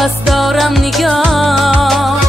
بس دارم نگاه.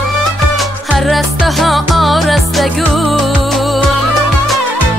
هر رسته ها آرسته گل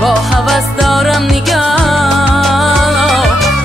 با حوض دارم نگاه.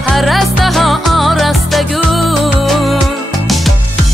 هر رسته ها آرسته گل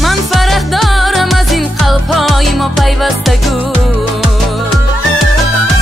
من فرح دارم از این قلب های ما پیوسته گل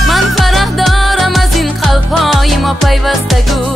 من فرح دارم از این قلب های ما پیوسته گل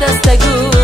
costas da gula.